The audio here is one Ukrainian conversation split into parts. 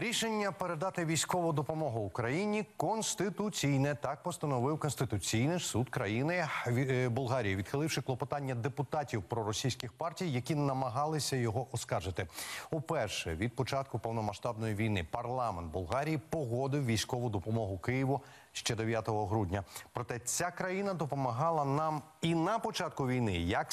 Рішення передати військову допомогу Україні конституційне. Так постановив Конституційний суд країни е, Болгарії, відхиливши клопотання депутатів проросійських партій, які намагалися його оскаржити. Уперше від початку повномасштабної війни парламент Болгарії погодив військову допомогу Києву ще 9 грудня. Проте ця країна допомагала нам і на початку війни. Як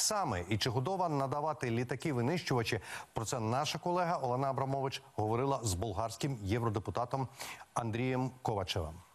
саме і чи готова надавати літаки винищувачі? Про це наша колега Олена Абрамович говорила з болгарським євродепутатом Андрієм Ковачевим.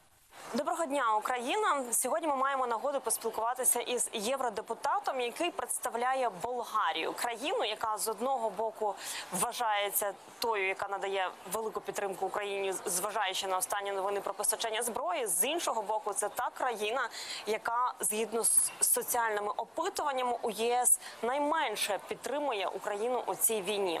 Доброго дня, Україна. Сьогодні ми маємо нагоду поспілкуватися із євродепутатом, який представляє Болгарію, країну, яка з одного боку вважається тою, яка надає велику підтримку Україні, зважаючи на останні новини про постачання зброї. З іншого боку, це та країна, яка згідно з соціальними опитуваннями у єС найменше підтримує Україну у цій війні.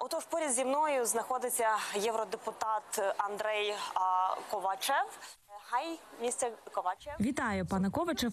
Отож, поряд зі мною знаходиться євродепутат Андрей Ковачев. Хай, містер Ковачев. Вітаю, пане Ковачев.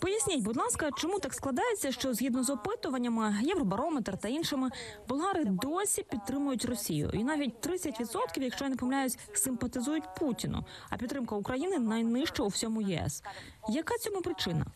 Поясніть, будь ласка, чому так складається, що згідно з опитуваннями Євробарометр та іншими болгари досі підтримують Росію, і навіть 30%, якщо я не помиляюсь, симпатизують Путіну. А підтримка України найнижча у всьому єС. Яка цьому причина?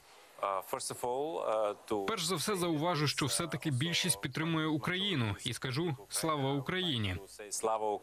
Uh, uh, Перш за все зауважу, що все-таки більшість підтримує Україну, і скажу слава Україні. Слава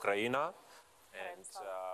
say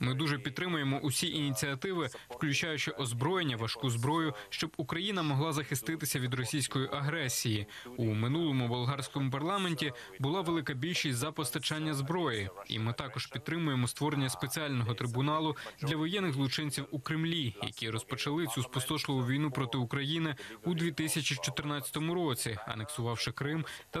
Ми дуже підтримуємо усі ініціативи, включаючи озброєння, важку зброю, щоб Україна могла захиститися від російської агресії. У минулому болгарському парламенті була велика більшість за постачання зброї, і ми також підтримуємо створення спеціального трибуналу для воєнних злочинців у Кремлі, які розпочали цю спустошливу війну проти України у 2014 році, анексувавши Крим та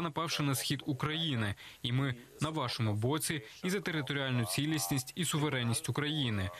напавши на схід України. І ми на вашому боці і за територіальну цілісність і суверенність України.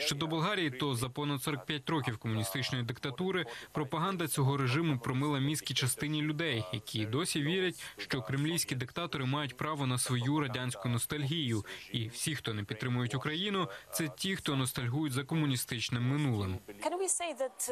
Щодо Болгарії, то за понад 45 років комуністичної диктатури пропаганда цього режиму промила мізки частині людей, які досі вірять, що кремлівські диктатори мають право на свою радянську ностальгію. І всі, хто не підтримують Україну, це ті, хто ностальгують за комуністичним минулим.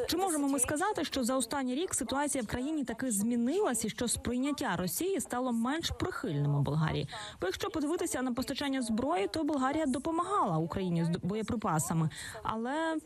Чи можемо ми сказати, що за останній рік ситуація в країні таки змінилась і що сприйняття Росії стало менш прихильним у Болгарії? Бо якщо подивитися на постачання зброї, то Болгарія допомагала Україні з боєприпасами, але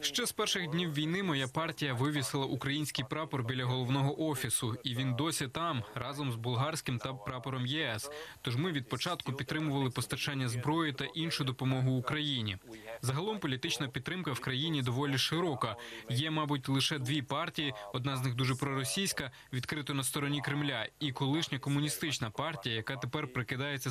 Ще з перших днів війни моя партія вивісила український прапор біля головного офісу, і він досі там разом з болгарським та прапором ЄС. Тож ми від початку підтримували постачання зброї та іншу допомогу Україні. Загалом політична підтримка в країні доволі широка. Є, мабуть, лише дві партії. Одна з них дуже проросійська, відкрито на стороні Кремля, і колишня комуністична партія, яка тепер прикидається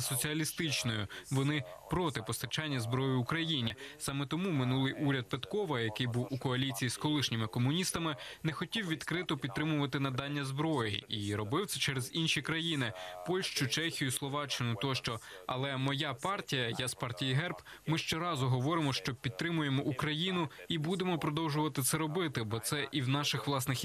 соціалістичною. Вони проти постачання зброї Україні. Саме тому минулий уряд Петкова, який був у коаліції з колишніми комуністами, не хотів відкрито підтримувати надання зброї і робив це через інші країни Польщу, Чехію, Словаччину тощо. Але моя партія, я з партії Герб, ми щоразу говоримо, що підтримуємо Україну і будемо продовжувати це робити, бо це і в наших власних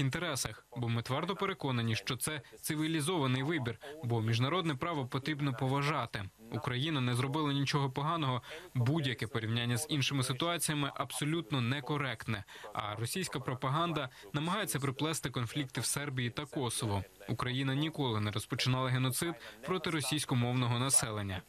інтересах. Бо ми твердо переконані, що це цивілізований вибір, бо міжнародне право потрібно поважати. Україна не зробила нічого поганого. Будь-яке порівняння з іншими ситуаціями абсолютно некоректне. А російська пропаганда намагається приплести конфлікти в Сербії та Косово. Україна ніколи не розпочинала геноцид проти російськомовного населення.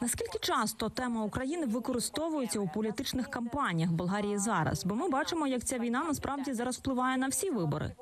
Наскільки часто тема України використовується у політичних кампаніях Болгарії зараз? Бо ми бачимо, як ця війна насправді зараз впливає на всі вибори.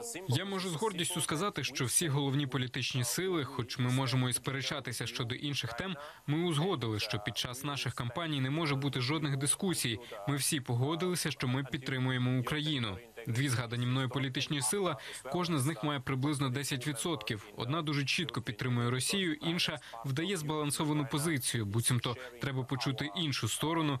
Я можу з гордістю сказати, що всі головні політичні сили, хоч ми можемо і сперечатися щодо інших тем, ми узгодили, що під час наших кампаній не може бути жодних дискусій. Ми всі погодилися, що ми підтримуємо Україну. Дві згадані мною політичні сила, кожна з них має приблизно 10%. Одна дуже чітко підтримує Росію, інша вдає збалансовану позицію. Буцімто треба почути іншу сторону.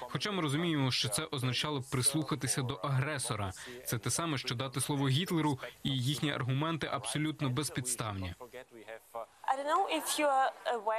Хоча ми розуміємо, що це означало б прислухатися до агресора. Це те саме, що дати слово Гітлеру, і їхні аргументи абсолютно безпідставні.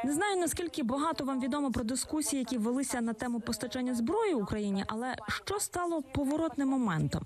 Не знаю наскільки багато вам відомо про дискусії, які велися на тему постачання зброї Україні, але що стало поворотним моментом?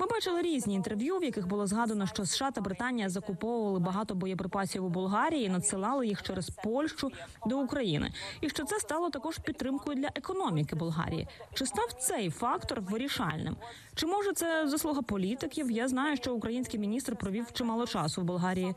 Ми бачили різні інтерв'ю, в яких було згадано, що США та Британія закуповували багато боєприпасів у Болгарії, і надсилали їх через Польщу до України, і що це стало також підтримкою для економіки Болгарії. Чи став цей фактор вирішальним? Чи може це заслуга політиків? Я знаю, що український міністр провів чимало часу в Болгарії.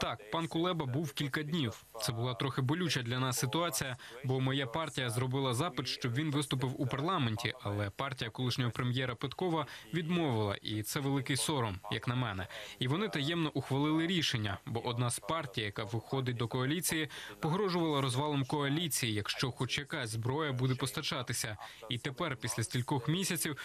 Так, пан Кулеба був кілька днів. Це була трохи болюча для нас ситуація, бо моя партія зробила запит, щоб він виступив у парламенті. Але партія колишнього прем'єра Петкова відмовила, і це великий сором, як на мене. І вони таємно ухвалили рішення, бо одна з партій, яка виходить до коаліції, погрожувала розвалом коаліції, якщо хоч якась зброя буде постачатися. І тепер, після стількох місяців,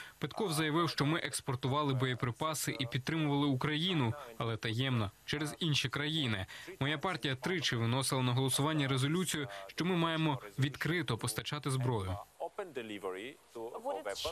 Петков заявив, що ми експортували боєприпаси і підтримували Україну, але таємно через інші країни. Моя партія тричі виносила на голосування резолюцію, що ми маємо відкрито постачати зброю.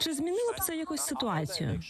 Чи змінило б це якось ситуацію?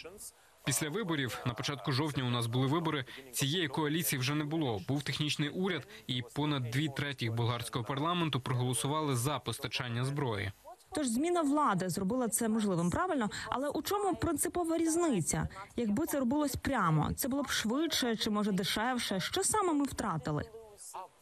Після виборів на початку жовтня у нас були вибори. Цієї коаліції вже не було. Був технічний уряд, і понад дві третіх болгарського парламенту проголосували за постачання зброї. Тож зміна влади зробила це можливим правильно, але у чому принципова різниця? Якби це робилось прямо, це було б швидше чи може дешевше? Що саме ми втратили?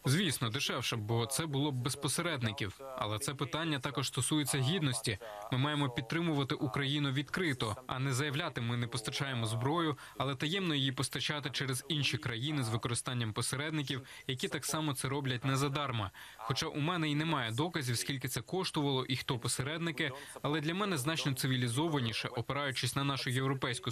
Звісно, дешевше, бо це було б без посередників. Але це питання також стосується гідності. Ми маємо підтримувати Україну відкрито, а не заявляти, ми не постачаємо зброю, але таємно її постачати через інші країни з використанням посередників, які так само це роблять не задарма. Хоча у мене і немає доказів, скільки це коштувало і хто посередники, але для мене значно цивілізованіше, опираючись на нашу європейську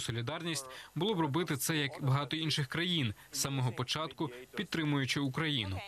солідарність, було б робити це як багато інших країн з самого початку, підтримуючи Україну.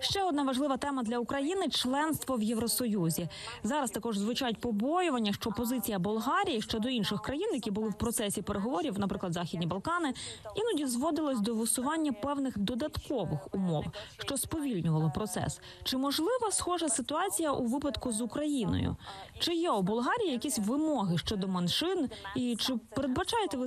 Ще одна важлива тема для України членство в Євросоюзі. Зараз також звучать побоювання, що позиція Болгарії щодо інших країн, які були в процесі переговорів, наприклад, Західні Балкани, іноді зводилось до висування певних додаткових умов, що сповільнювало процес. Чи можлива схожа ситуація у випадку з Україною? Чи є у Болгарії якісь вимоги щодо меншин, і чи передбачаєте ви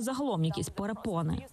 загалом якісь перепони?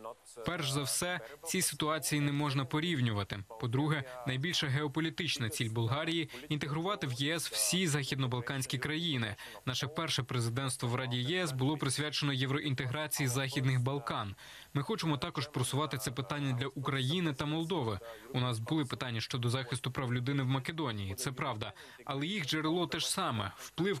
Перш за все, ці ситуації не можна порівнювати. По-друге, найбільша геополітична ціль Болгарії інтегрувати в ЄС всі західнобалканські країни. Наше перше президентство в Раді ЄС було присвячено євроінтеграції західних Балкан. Ми хочемо також просувати це питання для України та Молдови. У нас були питання щодо захисту прав людини в Македонії. Це правда, але їх джерело те ж саме: вплив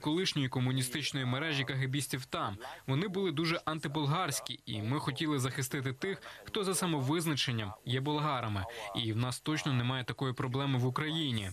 колишньої комуністичної мережі кагебістів там. Вони були дуже антиболгарські, і ми хотіли захистити тих, хто за самовизначенням є болгарами. І в нас точно немає такої проблеми в Україні.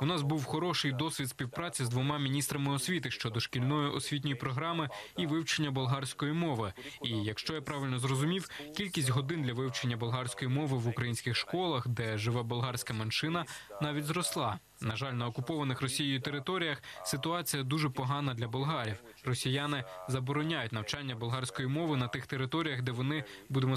У нас був хороший досвід співпраці з двома міністрами освіти щодо шкільної освітньої програми і вивчення болгарської мови. І якщо я правильно зрозумів, кількість годин для вивчення болгарської мови в українських школах, де живе болгарська меншина, навіть зросла. На жаль, на окупованих Росією територіях ситуація дуже погана для болгарів. Росіяни забороняють навчання болгарської мови на тих територіях, де вони будемо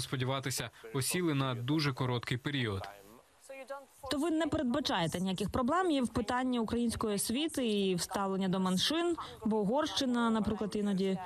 сподіватися осіли на дуже короткий період. То ви не передбачаєте ніяких проблем є в питанні української освіти і вставлення до меншин, бо Угорщина, наприклад, іноді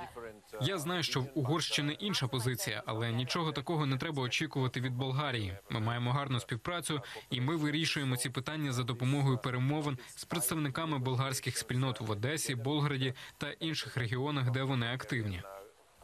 Я знаю, що в Угорщини інша позиція, але нічого такого не треба очікувати від Болгарії. Ми маємо гарну співпрацю, і ми вирішуємо ці питання за допомогою перемовин з представниками болгарських спільнот в Одесі, Болграді та інших регіонах, де вони активні.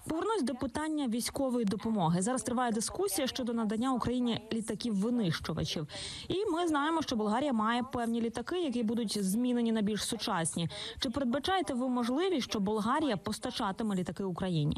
Повернусь до питання військової допомоги. Зараз триває дискусія щодо надання Україні літаків винищувачів. І ми знаємо, що Болгарія має певні літаки, які будуть змінені на більш сучасні. Чи передбачаєте ви можливість, що Болгарія постачатиме літаки Україні?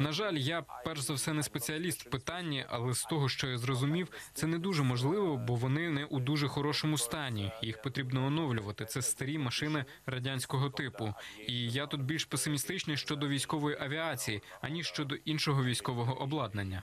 На жаль, я перш за все не спеціаліст в питанні, але з того, що я зрозумів, це не дуже можливо, бо вони не у дуже хорошому стані. Їх потрібно оновлювати. Це старі машини радянського типу. І я тут більш песимістичний щодо військової авіації, аніж щодо іншого військового обладнання.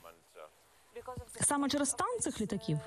Саме через стан цих літаків?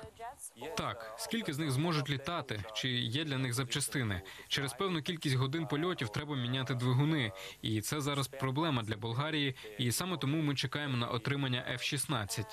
Так, скільки з них зможуть літати? Чи є для них запчастини? Через певну кількість годин польотів треба міняти двигуни, і це зараз проблема для Болгарії. І саме тому ми чекаємо на отримання F-16. The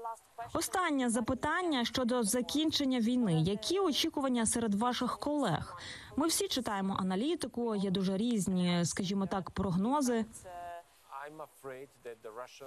last. Останнє запитання щодо закінчення війни. Які очікування серед ваших колег? Ми всі читаємо аналітику, є дуже різні, скажімо так, прогнози.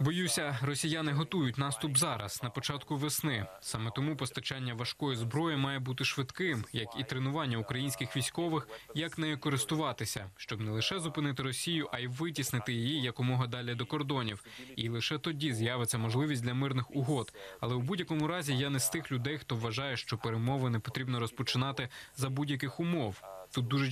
Боюся, росіяни готують наступ зараз, на початку весни. Саме тому постачання важкої зброї має бути швидким, як і тренування українських військових, як нею користуватися, щоб не лише зупинити Росію, а й витіснити її якомога далі до кордонів. І лише тоді з'явиться можливість для мирних угод. Але у будь-якому разі я не з тих людей, хто вважає, що перемовини потрібно розпочинати за будь-яких умов. Тут дуже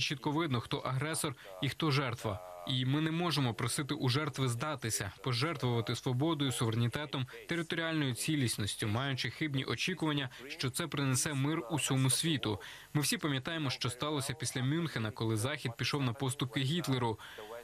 чітко видно, хто агресор і хто жертва. І ми не можемо просити у жертви здатися, пожертвувати свободою, суверенітетом, територіальною цілісністю, маючи хибні очікування, що це принесе мир усьому світу. Ми всі пам'ятаємо, що сталося після Мюнхена, коли Захід пішов на поступки Гітлеру.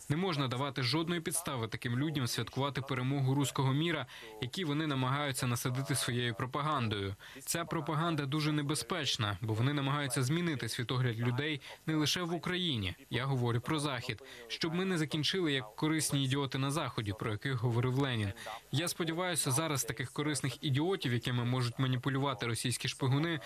Не можна давати жодної підстави таким людям святкувати перемогу руського міра, які вони намагаються насадити своєю пропагандою. Ця пропаганда дуже небезпечна, бо вони намагаються змінити світогляд людей не лише в Україні. Я говорю про захід, щоб ми не закінчили як корисні ідіоти на заході, про яких говорив Ленін. Я сподіваюся, зараз таких корисних ідіотів, якими можуть маніпулювати російські шпигуни,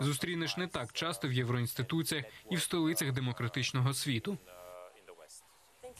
зустрінеш не так часто в євроінституціях і в столицях демократичного світу.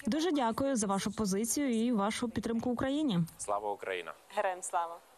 Дуже дякую за вашу позицію і вашу підтримку Україні. Слава Україна! Героям слава.